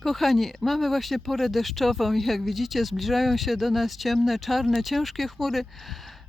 Kochani, mamy właśnie porę deszczową i jak widzicie zbliżają się do nas ciemne, czarne, ciężkie chmury,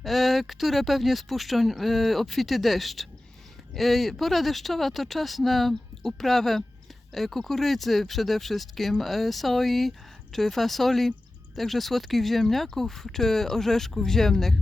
e, które pewnie spuszczą e, obfity deszcz. E, pora deszczowa to czas na uprawę kukurydzy przede wszystkim, soi czy fasoli, także słodkich ziemniaków czy orzeszków ziemnych.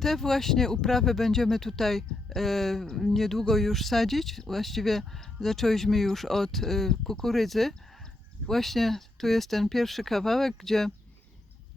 Te właśnie uprawy będziemy tutaj e, niedługo już sadzić. Właściwie zaczęliśmy już od e, kukurydzy. Właśnie tu jest ten pierwszy kawałek, gdzie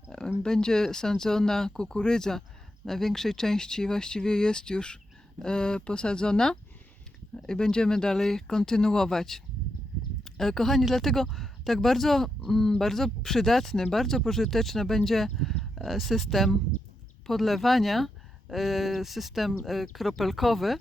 e, będzie sadzona kukurydza. Na większej części właściwie jest już posadzona i będziemy dalej kontynuować. Kochani, dlatego tak bardzo, mm, bardzo przydatny, bardzo pożyteczny będzie system podlewania, system e, kropelkowy,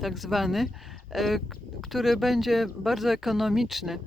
tak zwany, e, który będzie bardzo ekonomiczny.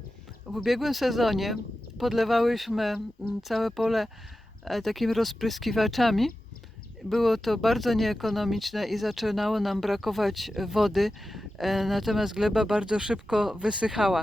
W ubiegłym sezonie podlewałyśmy całe pole e, takimi rozpryskiwaczami. Było to bardzo nieekonomiczne i zaczynało nam brakować wody, e, natomiast gleba bardzo szybko wysychała.